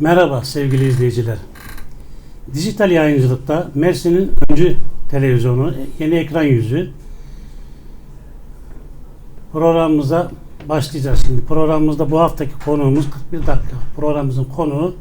Merhaba sevgili izleyiciler. Dijital yayıncılıkta Mersin'in öncü televizyonu, yeni ekran yüzü. Programımıza başlayacağız şimdi. Programımızda bu haftaki konuğumuz 41 dakika. Programımızın konuğu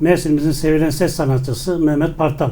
Mersin'imizin sevilen ses sanatçısı Mehmet Partal.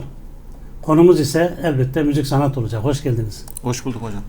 Konumuz ise elbette müzik sanat olacak. Hoş geldiniz. Hoş bulduk hocam.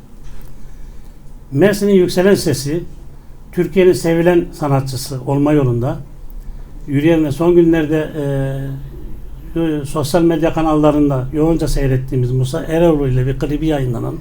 Mersin'in yükselen sesi, Türkiye'nin sevilen sanatçısı olma yolunda yürüyen son günlerde e, sosyal medya kanallarında yoğunca seyrettiğimiz Musa Eroğlu ile bir klibi yayınlanan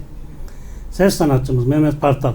ses sanatçımız Mehmet Partal.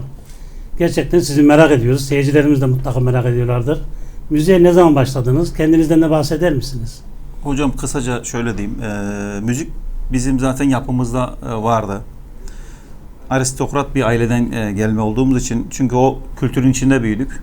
Gerçekten sizi merak ediyoruz. Seyircilerimiz de mutlaka merak ediyorlardır. Müziğe ne zaman başladınız? Kendinizden de bahseder misiniz? Hocam kısaca şöyle diyeyim. E, müzik bizim zaten yapımızda e, vardı. Aristokrat bir aileden e, gelme olduğumuz için çünkü o kültürün içinde büyüdük.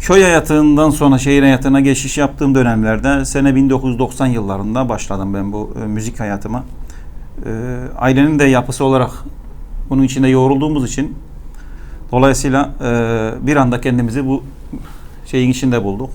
Köy hayatından sonra şehir hayatına geçiş yaptığım dönemlerde sene 1990 yıllarında başladım ben bu e, müzik hayatıma. E, ailenin de yapısı olarak bunun içinde yoğrulduğumuz için dolayısıyla e, bir anda kendimizi bu şeyin içinde bulduk.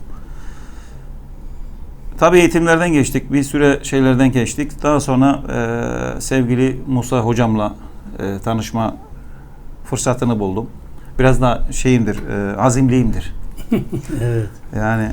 Tabii eğitimlerden geçtik, bir süre şeylerden geçtik. Daha sonra e, sevgili Musa hocamla e, tanışma fırsatını buldum. Biraz da şeyimdir, e, azimliyimdir. evet. Yani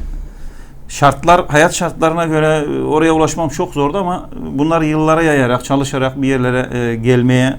şartlar, hayat şartlarına göre oraya ulaşmam çok zordu ama bunları yıllara yayarak, çalışarak bir yerlere e, gelmeye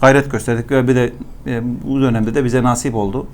gayret gösterdik ve bir de e, bu dönemde de bize nasip oldu.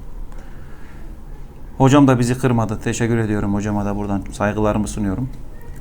Hocam da bizi kırmadı. Teşekkür ediyorum hocama da buradan saygılarımı sunuyorum.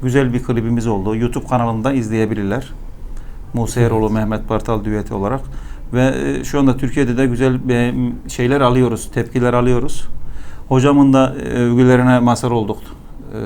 Güzel bir klibimiz oldu. YouTube kanalında izleyebilirler. Musa Eroğlu, Mehmet Bartal düeti olarak. Ve e, şu anda Türkiye'de de güzel şeyler alıyoruz, tepkiler alıyoruz. Hocamın da e, övgülerine mazhar olduk. E,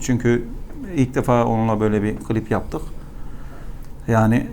çünkü ilk defa onunla böyle bir klip yaptık. Yani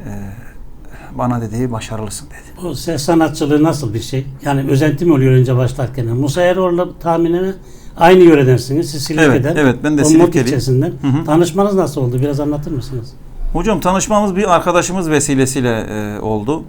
bana dediği başarılısın dedi. O ses sanatçılığı nasıl bir şey? Yani özenti mi oluyor önce başlarken? Musa Eroğlu tahminine aynı yöredensiniz. Siz Silifke'den. Evet, evet ben de Silifke'liyim. ilçesinden. Hı hı. Tanışmanız nasıl oldu? Biraz anlatır mısınız? Hocam tanışmamız bir arkadaşımız vesilesiyle e, oldu.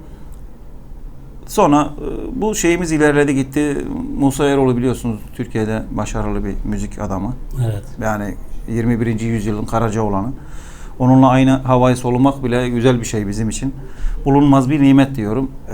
Sonra e, bu şeyimiz ilerledi gitti. Musa Eroğlu biliyorsunuz Türkiye'de başarılı bir müzik adamı. Evet. Yani 21. yüzyılın Karaca olanı. Onunla aynı havayı solumak bile güzel bir şey bizim için. Bulunmaz bir nimet diyorum. Ee,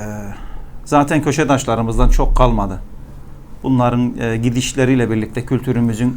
zaten köşe taşlarımızdan çok kalmadı. Bunların e, gidişleriyle birlikte kültürümüzün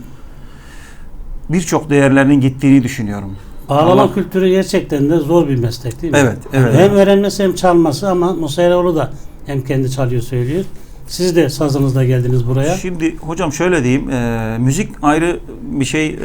birçok değerlerinin gittiğini düşünüyorum. Bağlama Allah... kültürü gerçekten de zor bir meslek değil mi? Evet, evet. Hem öğrenmesi hem çalması ama Musa Eroğlu da hem kendi çalıyor söylüyor. Siz de sazınızla geldiniz buraya. Şimdi hocam şöyle diyeyim. E, müzik ayrı bir şey. E,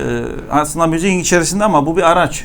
aslında müziğin içerisinde ama bu bir araç.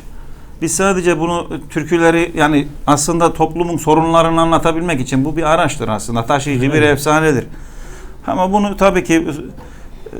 Biz sadece bunu türküleri yani aslında toplumun sorunlarını anlatabilmek için bu bir araçtır aslında. Taşıyıcı evet. bir efsanedir. Ama bunu tabii ki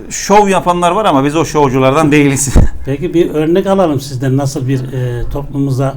şov yapanlar var ama biz o şovculardan değiliz. Peki bir örnek alalım sizden nasıl bir e, toplumumuza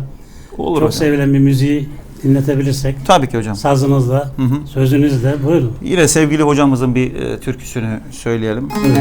Olur çok hocam. sevilen bir müziği dinletebilirsek. Tabii ki hocam. Sazınızla, hı hı. sözünüzle buyurun. Yine sevgili hocamızın bir e, türküsünü söyleyelim. Evet.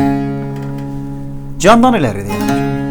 Candan ileri diyelim.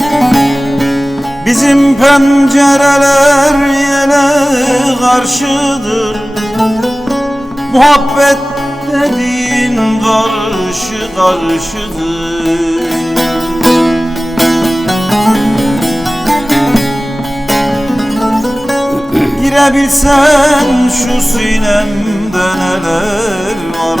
Bile bilsen şu sinemde neler var?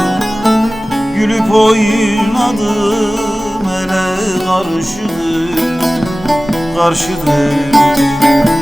Gülüp oynadım ele karşıdır. Karşıdır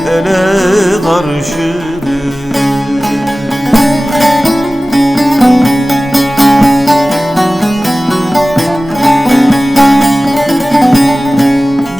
ele karşıdır.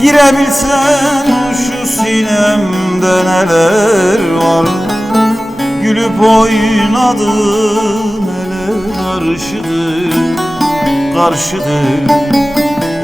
Girebilsen şu sinemde neler oynadığım ele karşıdır Karşıdır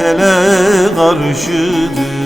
ele karşıdır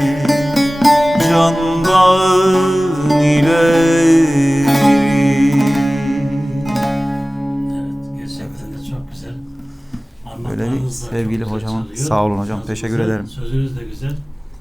sevgili çalıyor. sağ olun hocam teşekkür de- ederim. Sözünüz de güzel.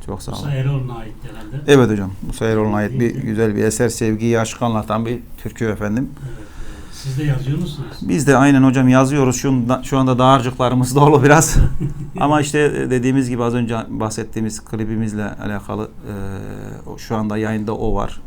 Çok sağ olun. Musa Eroğlu'na ait herhalde. Evet hocam. Musa Eroğlu'na ait bir güzel bir eser sevgiyi aşkı anlatan bir türkü efendim. Evet. Siz de yazıyor musunuz? Biz de aynen hocam yazıyoruz. Şu, şu anda dağarcıklarımız dolu biraz. Ama işte dediğimiz gibi az önce bahsettiğimiz klibimizle alakalı e, şu anda yayında o var.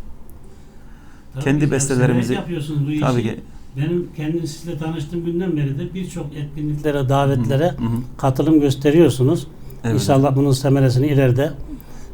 Tabii Kendi bestelerimizi-. Tabii ki. Benim kendim sizle tanıştığım günden beri de birçok etkinliklere, davetlere Hı hı. katılım gösteriyorsunuz. Evet. İnşallah bunun semeresini ileride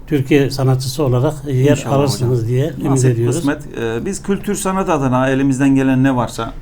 Türkiye sanatçısı olarak yer İnşallah alırsınız hocam. diye ümit Nasip ediyoruz. kısmet. Ee, biz kültür sanat adına elimizden gelen ne varsa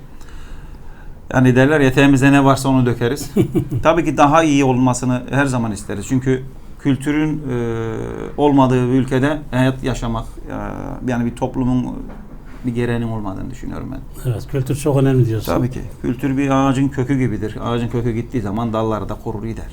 yani derler yeteğimizde ne varsa onu dökeriz. Tabii ki daha iyi olmasını her zaman isteriz. Çünkü kültürün e, olmadığı bir ülkede hayat yaşamak e, yani bir toplumun bir gereğinin olmadığını düşünüyorum ben. Evet, kültür çok önemli diyorsun. Tabii ki. Kültür bir ağacın kökü gibidir. Ağacın kökü gittiği zaman dalları da kurur gider.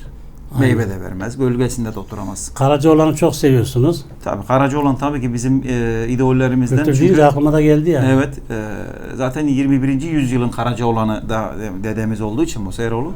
Aynen. Meyve de vermez. Gölgesinde de oturamaz. Karacaoğlan'ı çok seviyorsunuz. Tabii Karacaoğlan tabii ki bizim e, idollerimizden. Kültür Çünkü- deyince aklıma da geldi yani. Evet. e, zaten 21. yüzyılın Karacaoğlan'ı da dedemiz olduğu için Musa Eroğlu.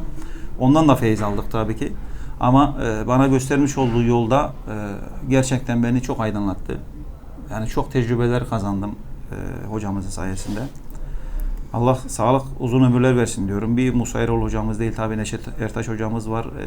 Ondan da feyiz aldık tabii ki. Ama e, bana göstermiş olduğu yolda e, gerçekten beni çok aydınlattı. Yani çok tecrübeler kazandım e, hocamızın sayesinde. Allah sağlık uzun ömürler versin diyorum. Bir Musa Erol hocamız değil tabii Neşet Ertaş hocamız var. E,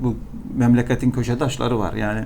bu memleketin köşe taşları var yani.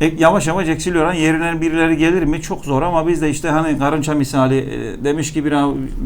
E, yavaş yavaş eksiliyor. Hani yerine birileri gelir mi? Çok zor ama biz de işte hani karınca misali e, demiş ki bir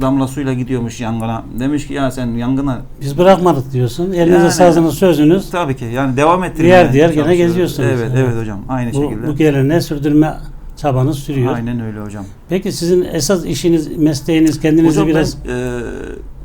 damla suyla gidiyormuş yangına. Demiş ki ya sen yangına Biz bırakmadık diyorsun. Elinize Yani- sazınız, sözünüz tabii ki yani devam ettirmeye Diğer diğer gene geziyorsunuz. Evet, Evet. evet hocam. Aynı bu, şekilde. bu geleneği sürdürme çabanız sürüyor. Aynen öyle hocam. Peki sizin esas işiniz, mesleğiniz, kendinizi Hocam biraz ben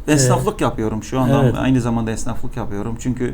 e, esnaflık yapıyorum şu anda. Evet. Aynı zamanda esnaflık yapıyorum. Çünkü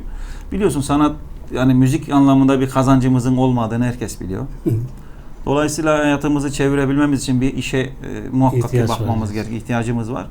biliyorsun sanat yani müzik anlamında bir kazancımızın olmadığını herkes biliyor. Dolayısıyla hayatımızı çevirebilmemiz için bir işe e, muhakkak İhtiyaç bakmamız gerekiyor. ihtiyacımız var.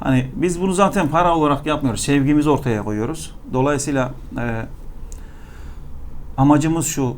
Hani biz bunu zaten para olarak yapmıyoruz. Sevgimizi ortaya koyuyoruz. Dolayısıyla e, amacımız şu.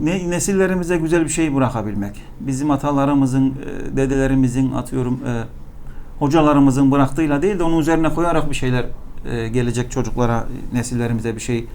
Ne, nesillerimize güzel bir şey bırakabilmek. Bizim atalarımızın, e, dedelerimizin atıyorum e, hocalarımızın bıraktığıyla değil de onun üzerine koyarak bir şeyler e, gelecek çocuklara, nesillerimize bir şey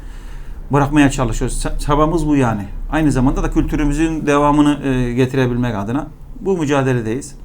bırakmaya çalışıyoruz. Çabamız bu yani. Aynı zamanda da kültürümüzün devamını getirebilmek adına bu mücadeledeyiz.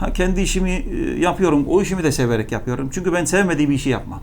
Ha, kendi işimi yapıyorum. O işimi de severek yapıyorum. Çünkü ben sevmediğim bir işi yapmam.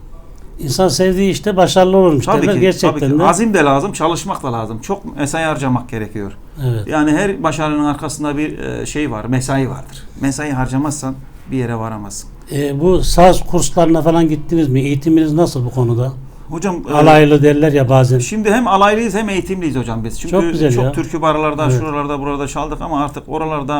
İnsan sevdiği işte başarılı olurmuş Tabii derler. ki, Gerçekten tabii ki. de. Azim de lazım, çalışmak da lazım. Çok mesai harcamak gerekiyor. Evet. Yani her başarının arkasında bir e, şey var, mesai vardır. Mesai harcamazsan bir yere varamazsın. E, bu saz kurslarına falan gittiniz mi? Eğitiminiz nasıl bu konuda? Hocam e, Alaylı derler ya bazen. Şimdi hem alaylıyız hem eğitimliyiz hocam biz. Çünkü Çok güzel çok ya. türkü barlarda, Evet. şuralarda, burada çaldık ama artık oralarda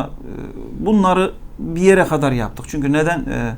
e, bunları bir yere kadar yaptık. Çünkü neden? E,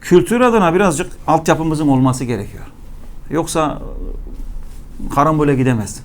kültür adına birazcık altyapımızın olması gerekiyor. Yoksa e, karambole gidemez.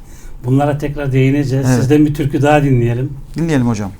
Bunlara tekrar değineceğiz. Evet. Sizden bir türkü daha dinleyelim. Dinleyelim hocam.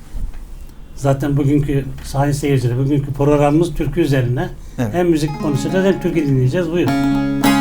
Zaten bugünkü sayın seyirciler, bugünkü programımız türkü üzerine. Evet. Hem müzik konuşacağız hem türkü dinleyeceğiz. Buyurun.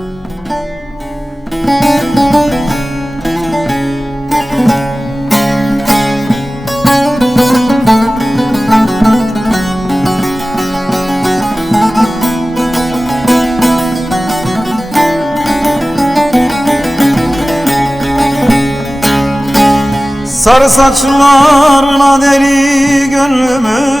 Saçlarına deli gönlümü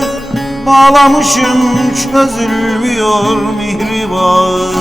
Bağlamışım çözülmüyor mihriban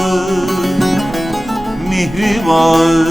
Mihriban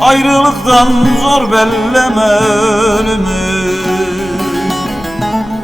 Ayrılıktan zor belleme ölümü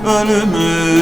Ölümü.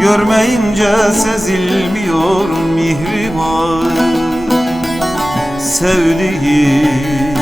Görmeyince sezilmiyor mihriban sevdiğim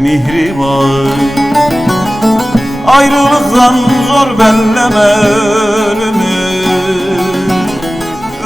mihriban Ayrılıktan zor belleme ölümü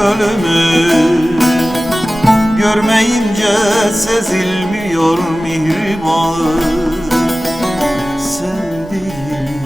Ölümü. Görmeyince sezilmiyor mihriban Sevdiğim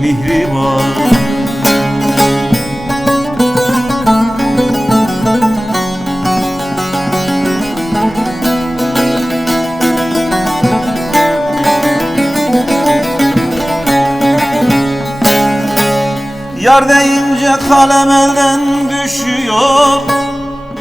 mihriban Yar deyince kalem elden düşüyor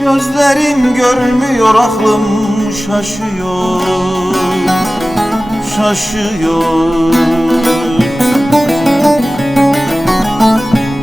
Gözlerim görmüyor aklım şaşıyor Şaşıyor.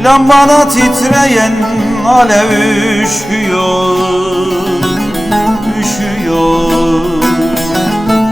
Lambada titreyen alev üşüyor Üşüyor.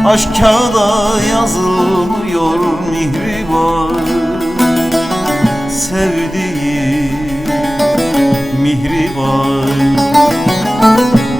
Aşk kağıda yazılmıyor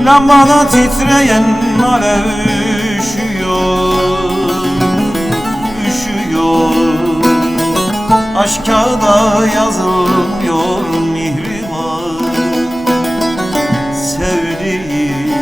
Lambada titreyen alev üşüyor Üşüyor Aşk kağıda yazılmıyor mihriban Sevdiğim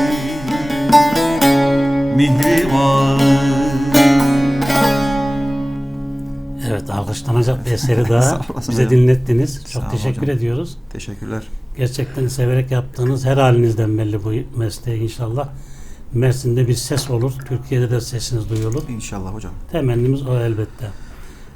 mihriban Evet, alkışlanacak bir eseri daha Sağ olasın bize hocam. dinlettiniz. Sağ Çok teşekkür hocam. ediyoruz. Teşekkürler. Gerçekten severek yaptığınız her halinizden belli bu mesleği inşallah. Mersin'de bir ses olur. Türkiye'de de sesiniz duyulur. İnşallah hocam. Temennimiz o elbette.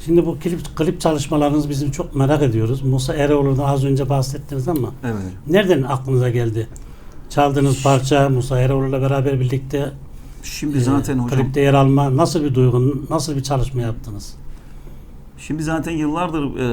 Şimdi bu klip, klip çalışmalarınız bizim çok merak ediyoruz. Musa Eroğlu'nu az önce bahsettiniz ama Evet nereden aklınıza geldi? Çaldığınız parça Musa Eroğlu'yla beraber birlikte Şimdi e, zaten hocam klipte yer alma nasıl bir duygu, nasıl bir çalışma yaptınız? Şimdi zaten yıllardır e,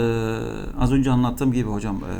az önce anlattığım gibi hocam e,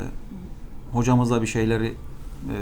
hocamızla bir şeyleri e,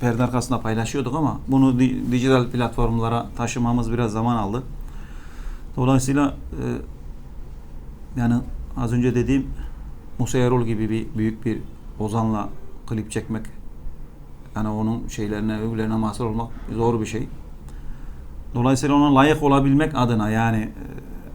perde arkasında paylaşıyorduk ama bunu di- dijital platformlara taşımamız biraz zaman aldı. Dolayısıyla e, yani az önce dediğim Musa Erol gibi bir büyük bir ozanla klip çekmek yani onun şeylerine, övgülerine mazhar olmak zor bir şey. Dolayısıyla ona layık olabilmek adına yani e,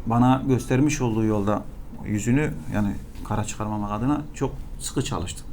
bana göstermiş olduğu yolda yüzünü yani kara çıkarmamak adına çok sıkı çalıştım.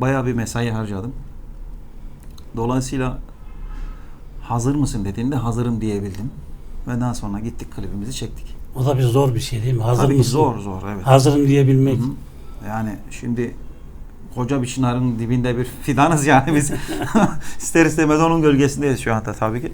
Bayağı bir mesai harcadım. Dolayısıyla hazır mısın dediğinde hazırım diyebildim. Ve daha sonra gittik klibimizi çektik. O da bir zor bir şey değil mi? Hazır Tabii mısın? zor zor evet. Hazırım diyebilmek. Hı hı. Yani şimdi koca bir çınarın dibinde bir fidanız yani biz. İster istemez onun gölgesindeyiz şu anda tabii ki.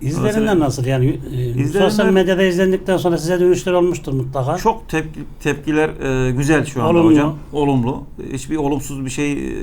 İzlerinden nasıl yani? e, İzlerinden- sosyal medyada izlendikten sonra size dönüşler olmuştur mutlaka. Çok tepki, tepkiler e, güzel şu anda Olumlu. hocam. Olumlu. Hiçbir olumsuz bir şey e,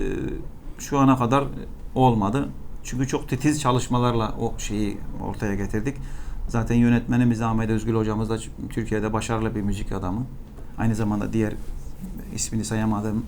şu ana kadar olmadı. Çünkü çok titiz çalışmalarla o şeyi ortaya getirdik. Zaten yönetmenimiz Ahmet Özgül hocamız da Türkiye'de başarılı bir müzik adamı. Aynı zamanda diğer ismini sayamadığım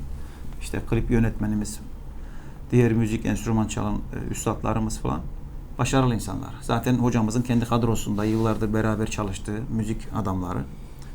işte klip yönetmenimiz, diğer müzik enstrüman çalan e, üstadlarımız falan başarılı insanlar. Zaten hocamızın kendi kadrosunda yıllardır beraber çalıştığı müzik adamları.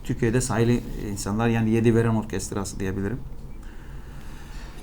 Türkiye'de sayılı insanlar yani yedi veren orkestrası diyebilirim.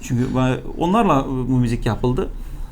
Çünkü onlarla bu müzik yapıldı.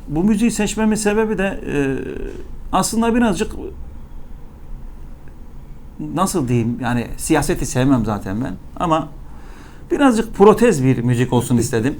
Bu müziği seçmemin sebebi de e, aslında birazcık nasıl diyeyim yani siyaseti sevmem zaten ben ama birazcık protez bir müzik olsun istedim.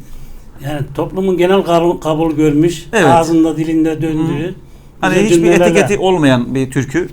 Yani toplumun genel kabul, kabul görmüş, Evet. ağzında dilinde döndüğü Hani güzel hiçbir cümlelerle- etiketi olmayan bir türkü.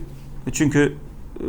Çünkü e,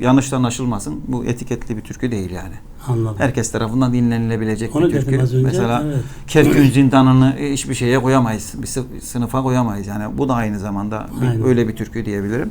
yanlış anlaşılmasın. Bu etiketli bir türkü değil yani. Anladım. Herkes tarafından dinlenilebilecek Onu bir türkü. az önce. Mesela evet. Kerkün zindanını hiçbir şeye koyamayız. Bir sı- sınıfa koyamayız. Yani bu da aynı zamanda bir- Aynen. öyle bir türkü diyebilirim.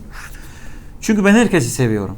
Çünkü ben herkesi seviyorum.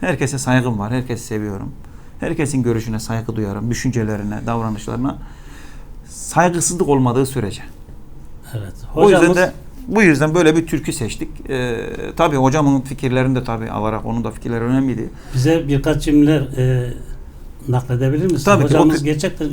Herkese saygım var. Herkesi seviyorum. Herkesin görüşüne saygı duyarım. Düşüncelerine, davranışlarına saygısızlık olmadığı sürece. Evet. O yüzden Hocamız de bu yüzden böyle bir türkü seçtik. Ee, tabii hocamın fikirlerini de tabii alarak onun da fikirleri önemliydi. bize birkaç cümle e, nakledebilir misiniz? Tabii ki, Hocamız o- gerçekten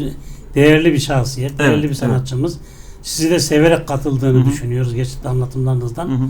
değerli bir şahsiyet, değerli Evet, bir evet. sanatçımız. Sizi de severek katıldığını Hı hı. düşünüyoruz geçti anlatımlarınızdan. Hı hı.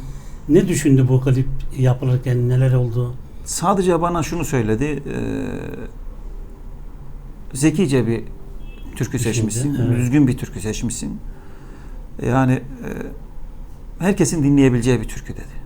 Ne düşündü bu klip yapılırken, neler oldu? Sadece bana şunu söyledi. eee, zekice bir türkü Düşünce, seçmişsin. evet. Düzgün bir türkü seçmişsin. Yani eee, herkesin dinleyebileceği bir türkü dedi.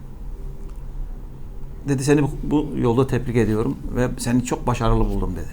Dedi seni bu, bu yolda tebrik ediyorum ve seni çok başarılı buldum dedi.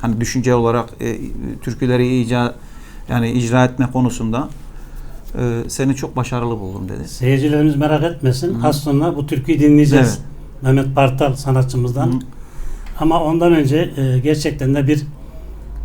Hani düşünce olarak e, türküleri ica yani icra etme konusunda e, seni çok başarılı buldum dedi. Seyircilerimiz merak etmesin. Hı. Az sonra bu türküyü dinleyeceğiz. Evet. Mehmet Bartal sanatçımızdan. Hı. Ama ondan önce e, gerçekten de bir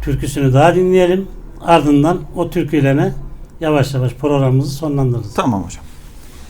türküsünü daha dinleyelim. Ardından o türkülerine yavaş yavaş programımızı sonlandırırız. Tamam hocam.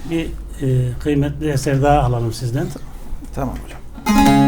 Bir e, kıymetli eser daha alalım sizden. Tamam hocam.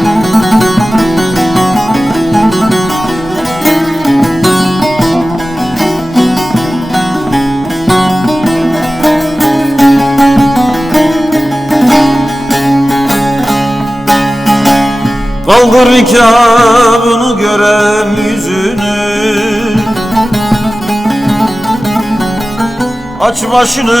Başını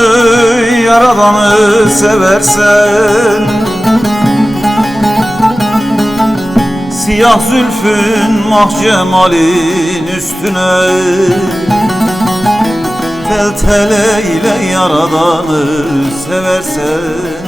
yaradanı seversen Siyah zülfün mahcemalin üstüne Tel tel eyle yaradanı seversen.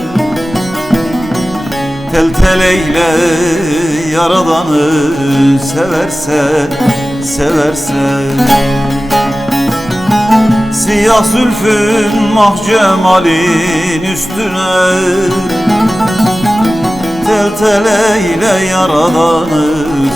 Tel tel eyle yaradanı seversen Seversen Siyah zülfün mahcemalin üstüne. Tel tel eyle yaradanı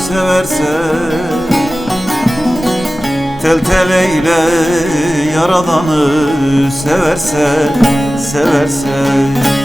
seversen Tel tel eyle yaradanı seversen Seversen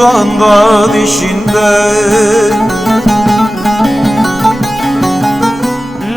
senin dudağında dişinde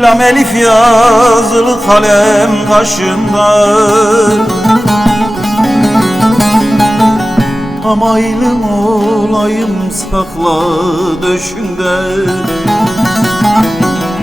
Lam elif yazılı kalem kaşında Amaylım olayım sakla döşünde.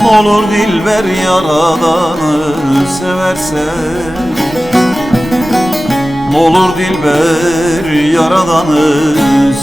Olur dilber yaradanı seversen Olur dilber yaradanı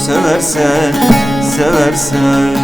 seversen Seversen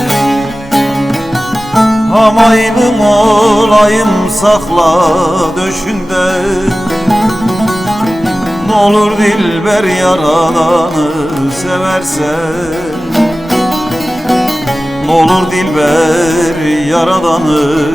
Hamaylım olayım sakla döşünde. N'olur dilber yaradanı seversen N'olur dilber yaradanı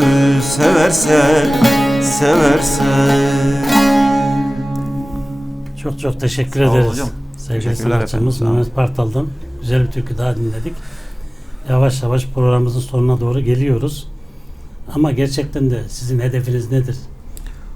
seversen Seversen Çok çok teşekkür Sağ ederiz. hocam. Sevgili sanatçımız. Mehmet Partal'dan güzel bir türkü daha dinledik. Yavaş yavaş programımızın sonuna doğru geliyoruz. Ama gerçekten de sizin hedefiniz nedir?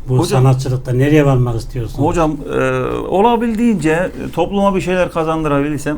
Bu Hocam- sanatçılıkta nereye varmak istiyorsunuz? Hocam e, olabildiğince topluma bir şeyler kazandırabilirsem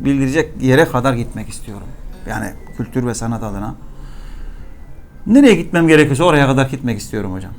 bildirecek yere kadar gitmek istiyorum. Yani kültür ve sanat adına. Nereye gitmem gerekiyorsa oraya kadar gitmek istiyorum hocam.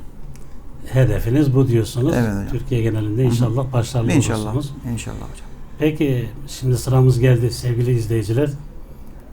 Hedefiniz bu diyorsunuz. Evet hocam. Türkiye genelinde inşallah başarılı İnşallah. olursunuz. İnşallah hocam. Peki şimdi sıramız geldi sevgili izleyiciler.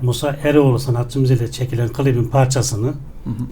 Musa Eroğlu sanatçımız ile çekilen klibin parçasını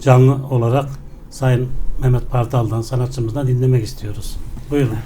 canlı olarak Sayın Mehmet Partal'dan sanatçımızdan dinlemek istiyoruz. Buyurun.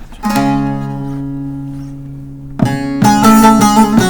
Yıl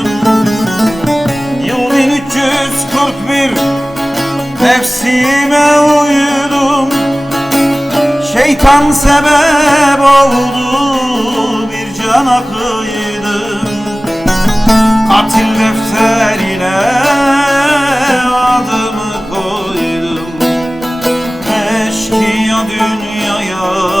dünyaya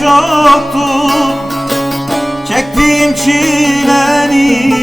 çoktu. Çektiğim çilenin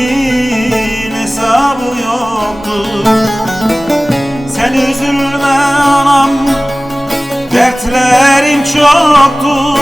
hesabı yoktu. Sen üzülme anam Dertlerim çoktu.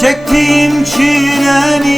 Çektiğim çilenin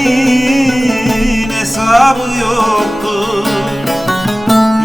hesabı yoktu.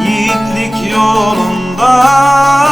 Yiğitlik yolunda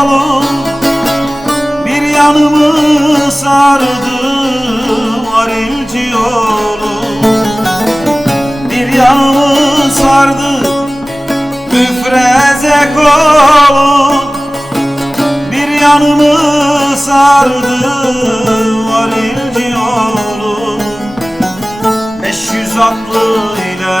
Beş yüz atlı ile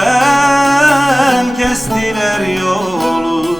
kestiler yolu.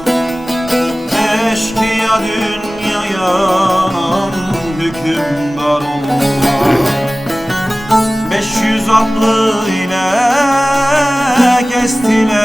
Eşkıya dünyaya hükümdar oldular Beş yüz atlı ile kestiler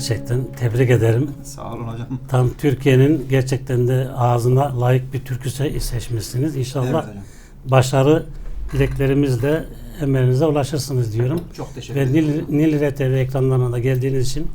Gerçekten tebrik ederim. Sağ olun hocam. Tam Türkiye'nin gerçekten de ağzına layık bir türkü se- seçmişsiniz. İnşallah Evet başarı dileklerimizle emelinize ulaşırsınız diyorum. Çok teşekkür Ve ederim. Nil, Nil TV ekranlarına da geldiğiniz için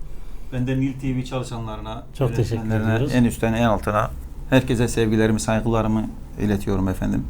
Ben de Nil TV çalışanlarına, Çok teşekkür ediyoruz. En üstten en altına herkese sevgilerimi, saygılarımı iletiyorum efendim.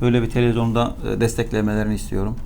Böyle bir televizyonda e, desteklemelerini istiyorum.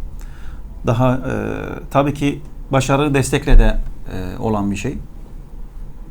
Daha e, tabii ki başarı destekle de e, olan bir şey.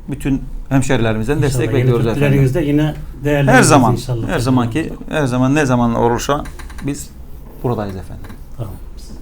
Bütün hemşerilerimizden destek İnşallah yeni bekliyoruz efendim. yine değerli Her zaman, inşallah. her zamanki, her zaman ne zaman olursa biz buradayız efendim. Tamam.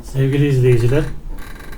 Sevgili izleyiciler,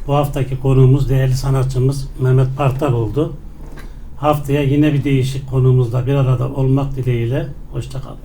bu haftaki konuğumuz değerli sanatçımız Mehmet Partal oldu. Haftaya yine bir değişik konuğumuzla bir arada olmak dileğiyle. Hoşçakalın.